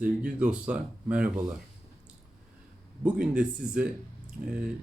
Sevgili dostlar, merhabalar. Bugün de size e,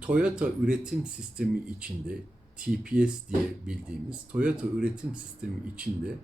Toyota üretim sistemi içinde, TPS diye bildiğimiz Toyota üretim sistemi içinde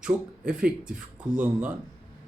çok efektif kullanılan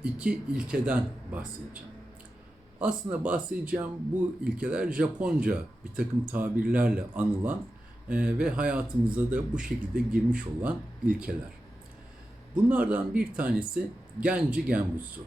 iki ilkeden bahsedeceğim. Aslında bahsedeceğim bu ilkeler Japonca bir takım tabirlerle anılan e, ve hayatımıza da bu şekilde girmiş olan ilkeler. Bunlardan bir tanesi Genji Genbutsu.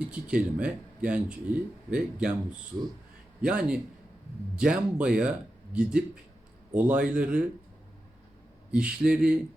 İki kelime Genji ve Genbutsu. Yani Genba'ya gidip olayları, işleri,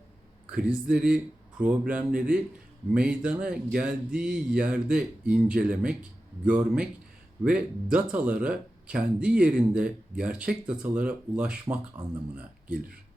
krizleri, problemleri meydana geldiği yerde incelemek, görmek ve datalara kendi yerinde gerçek datalara ulaşmak anlamına gelir.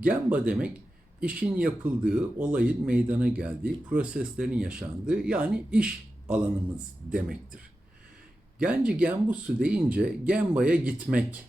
Gemba demek işin yapıldığı, olayın meydana geldiği, proseslerin yaşandığı yani iş alanımız demektir. Genci Genbutsu deyince Gemba'ya gitmek.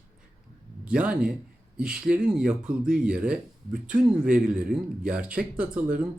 Yani işlerin yapıldığı yere bütün verilerin, gerçek dataların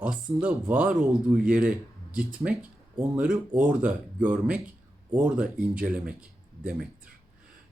aslında var olduğu yere gitmek, onları orada görmek, orada incelemek demektir.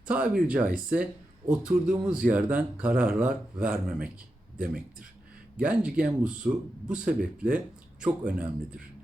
Tabiri caizse oturduğumuz yerden kararlar vermemek demektir. Genci Genbutsu bu sebeple çok önemlidir.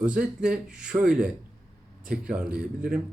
Özetle şöyle tekrarlayabilirim.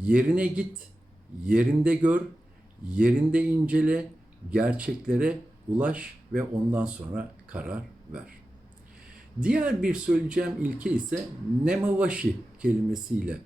Yerine git, yerinde gör, yerinde incele, gerçeklere ulaş ve ondan sonra karar ver. Diğer bir söyleyeceğim ilke ise nemawashi kelimesiyle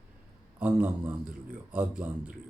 anlamlandırılıyor, adlandırıyor.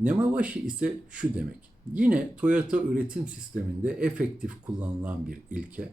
Nemawashi ise şu demek. Yine Toyota üretim sisteminde efektif kullanılan bir ilke.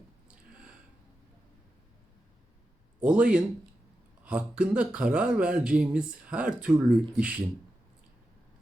Olayın hakkında karar vereceğimiz her türlü işin,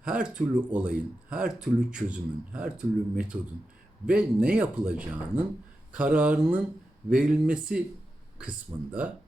her türlü olayın, her türlü çözümün, her türlü metodun ve ne yapılacağının kararının verilmesi kısmında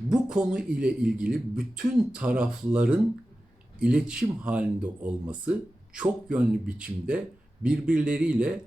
bu konu ile ilgili bütün tarafların iletişim halinde olması çok yönlü biçimde birbirleriyle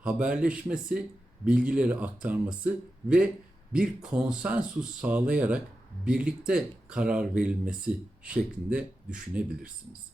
haberleşmesi, bilgileri aktarması ve bir konsensus sağlayarak birlikte karar verilmesi şeklinde düşünebilirsiniz.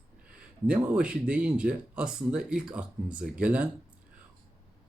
Nemawashi deyince aslında ilk aklımıza gelen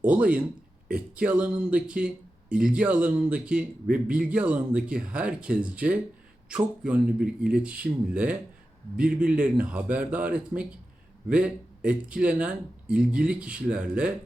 olayın etki alanındaki, ilgi alanındaki ve bilgi alanındaki herkesce çok yönlü bir iletişimle birbirlerini haberdar etmek ve etkilenen ilgili kişilerle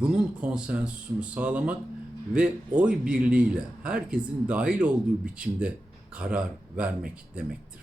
bunun konsensusunu sağlamak ve oy birliğiyle herkesin dahil olduğu biçimde karar vermek demektir.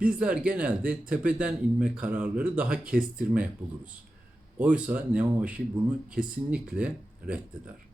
Bizler genelde tepeden inme kararları daha kestirme buluruz. Oysa Neomashi bunu kesinlikle reddeder.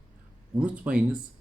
Unutmayınız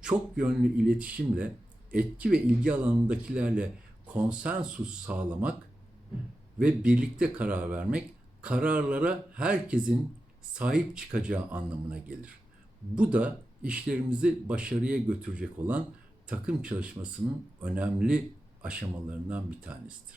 çok yönlü iletişimle etki ve ilgi alanındakilerle konsensus sağlamak ve birlikte karar vermek kararlara herkesin sahip çıkacağı anlamına gelir. Bu da işlerimizi başarıya götürecek olan takım çalışmasının önemli aşamalarından bir tanesidir.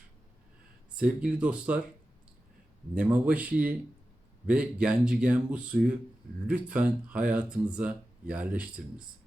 Sevgili dostlar, Nemavashi'yi ve Genci Genbutsu'yu lütfen hayatınıza yerleştiriniz.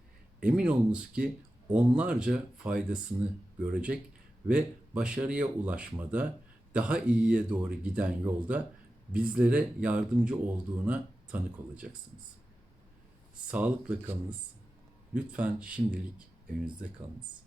Emin olunuz ki onlarca faydasını görecek ve başarıya ulaşmada daha iyiye doğru giden yolda bizlere yardımcı olduğuna tanık olacaksınız. Sağlıkla kalınız. Lütfen şimdilik evinizde kalınız.